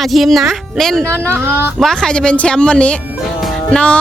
าทีมนะ เล่นเนาะเนาะว่าใครจะเป็นแชมป์วันนี้ น้อ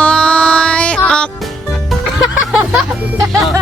ยออก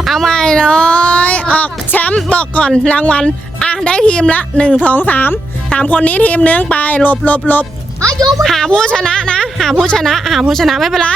เอาใหม่น้อย ออกแชมป์บอกก่อนรางวัลอะได้ทีมละหนึ่งสองสามสามคนนี้ทีมนึงไปหลบหลบหลบอายุมันหาผู้ชนะนะ หาผู้ชนะ หาผู้ชนะไม่เป็นไร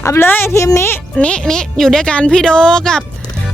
เอาไปเลยทีมนี้นี่นี่อยู่ด้วยกันพี่โดกับ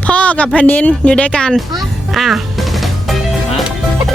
พ่อกับแผ่นดินอยู่ด้วยกันอะ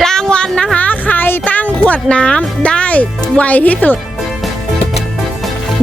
รางวัลนะคะ ใครตั้งขวดน้ำได้ไวที่สุด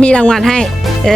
มีรางวัลให้ เอ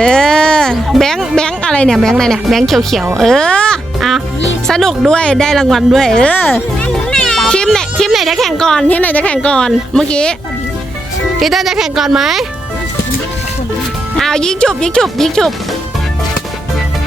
อ แบงค์แบงค์อะไรเนี่ยแบงค์อะไรเนี่ยแบงค์เขียวๆเอออะสนุกด้วยได้รางวัลด้วย เออทีมไหนทีมไหนจะแข่งก่อนทีมไหนจะแข่งก่อน เมื่อกี้พีเตอร์จะแข่งก่อนไหมอ้าวยิงฉุบยิงฉุบยิงฉุบ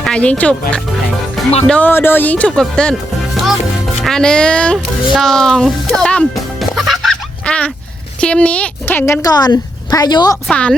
อ่ายิงฉุบโดโดยิงฉุบกับเติ้ล อ่าหนึ่งสองสามอะ ทีมนี้แข่งกันก่อน พายุฝัน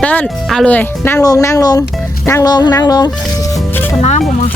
เติ้ลเอาเลย นั่งลงนั่งลง นั่งลงนั่งลงคนน้ำผมอะ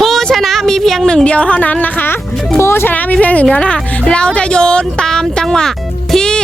ผู้ชนะมีเพียงหนึ่งเดียวเท่านั้นนะคะ ผู้ชนะมีเพียงหนึ่งเดียวนะคะ เราจะโยนตามจังหวะที่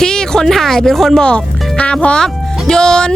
ที่คนถ่ายเป็นคนบอก อ่าพร้อมโยน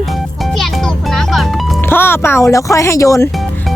เปลี่ยนตูดคนน้ำก่อน พ่อเป่าแล้วค่อยให้โยน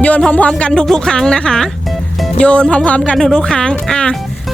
โยนพร้อม ๆ กันทุก ๆ ครั้งนะคะ โยนพร้อม ๆ กันทุกๆครั้ง อะ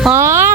พร้อม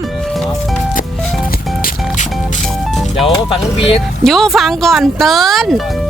เดี๋ยวฟังลูกบีดยูฟังก่อนเติ้ล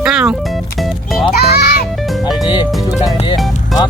อ้าว พร้อมเอาดีๆพี่ชูตั้งดีพร้อม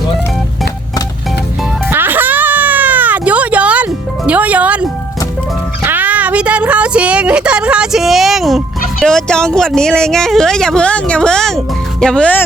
โยนอ่ายุโยนยุโยนอ่าพี่เติ้ลเข้าชิงพี่เติ้ลเข้าชิงดูจองขวดนี้เลยไงเฮ้ยอย่าเพิ่งอย่าเพิ่งอย่าเพิ่ง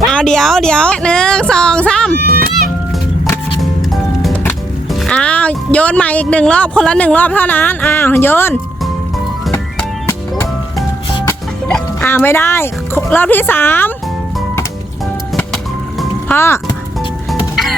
เอาเดี๋ยวเดี๋ยวหนึ่งสองสามอ้าวโยนใหม่อีกหนึ่งรอบคนละหนึ่งรอบเท่านั้นอ้าวโยนอ่าวไม่ได้ รอบที่สามพ่อ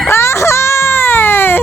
เอ้ย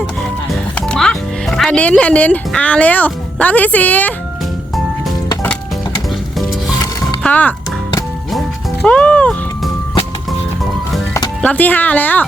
มาแผ่นดินแผ่นดินอ่าเร็ว รอบที่สี่พ่อ อ้รอบที่ห้าแล้ว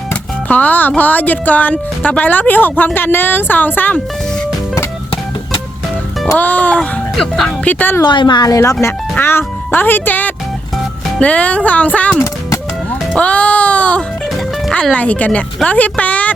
พอพอหยุดก่อน ต่อไปรอบที่หกพร้อมกันหนึ่งสองสามโอ้เกือบตังพี่เติ้ลลอยมาเลยรอบเนี้ยเอารอบที่เจ็ดหนึ่งสองสามโอ้อะไรกันเนี่ย รอบที่แปด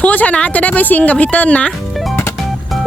ผู้ชนะจะได้ไปชิงกับพี่เติ้ลนะ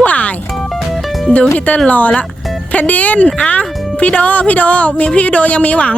วายดูพี่เติ้ลรอละแผ่นดินอะพี่โดพี่โดมีพี่โดยังมีหวัง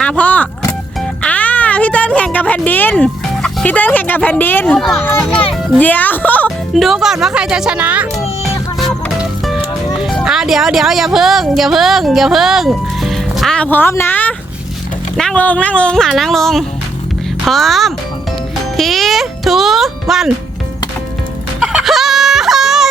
อะพ่อ พี่เติ้ลแข่งกับแผ่นดิน พี่เติ้ลแข่งกับแผ่นดิน เดี๋ยว ดูก่อนว่าใครจะชนะ อะเดี๋ยวเดี๋ยวอย่าเพึ่งอย่าเพึ่งอย่าเพึ่ง อะพร้อมนะ นั่งลงนั่งลงค่ะนั่งลง พร้อม ทีทูวันเฮ้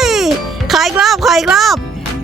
ยขออีกรอบขออีกรอบ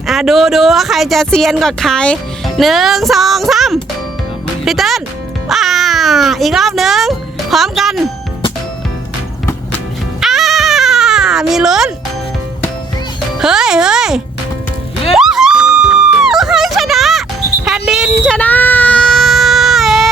อะดูดูว่าใครจะเซียนกว่าใครหนึ่งสองสาม อีกรอบหนึ่งพร้อมกันอ้ามีลุ้น เฮ้ยเฮ้ยใครชนะ แผ่นดินชนะ เอ้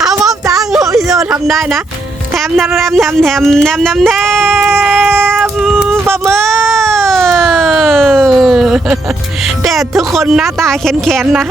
เอามอบจังพี่โจทำได้นะแถมแถมแถมแถมแถมแถมแถมประมือแต่ทุกคนหน้าตาแข็งๆนะ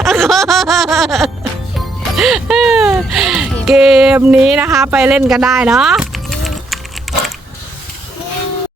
เกมนี้นะคะไปเล่นกันได้เนาะ